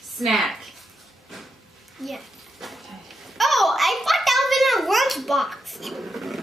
Snack. Yeah. Oh, I thought that was in a lunchbox.